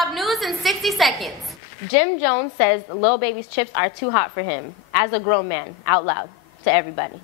Top news in 60 seconds. Jim Jones says Lil Baby's chips are too hot for him, as a grown man, out loud, to everybody.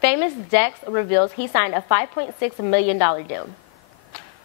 Famous Dex reveals he signed a $5.6 million deal.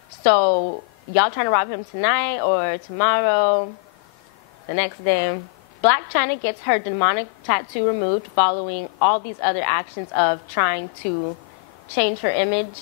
So, y'all trying to rob him tonight or tomorrow, the next day? Black Chyna gets her demonic tattoo removed following all these other actions of trying to change her image.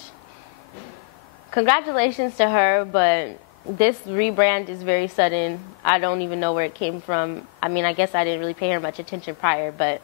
Congratulations to her, but this rebrand is very sudden. I don't even know where it came from. I mean, I guess I didn't really pay her much attention prior, but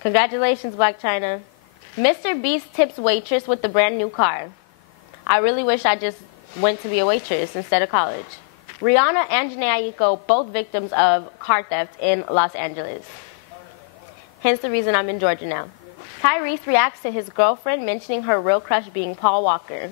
congratulations, Black Chyna. Mr. Beast tips waitress with the brand new car. I really wish I just went to be a waitress instead of college. Rihanna and Jhené Aiko, both victims of car theft in Los Angeles. Hence the reason I'm in Georgia now. Tyrese reacts to his girlfriend mentioning her real crush being Paul Walker.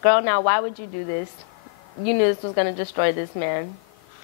Girl, now why would you do this? You knew this was going to destroy this man.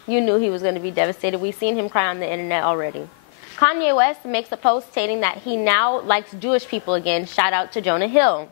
You knew he was going to be devastated. We've seen him cry on the internet already. Kanye West makes a post stating that he now likes Jewish people again. Shout out to Jonah Hill.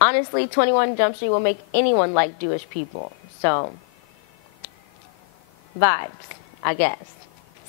Honestly, 21 Jump Street will make anyone like Jewish people. So, vibes, I guess.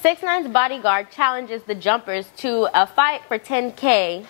6 9's bodyguard challenges the jumpers to a fight for 10K,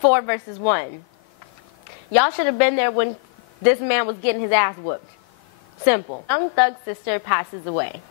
4 versus 1. Y'all should have been there when this man was getting his ass whooped. Simple. Young Thug's sister passes away.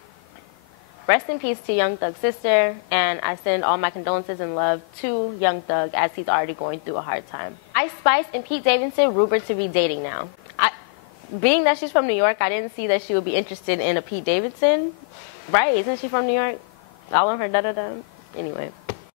Rest in peace to Young Thug's sister, and I send all my condolences and love to Young Thug as he's already going through a hard time. Ice Spice and Pete Davidson rumored to be dating now. I, being that she's from New York, I didn't see that she would be interested in a Pete Davidson. Right? Isn't she from New York? All of her da da da. Anyway.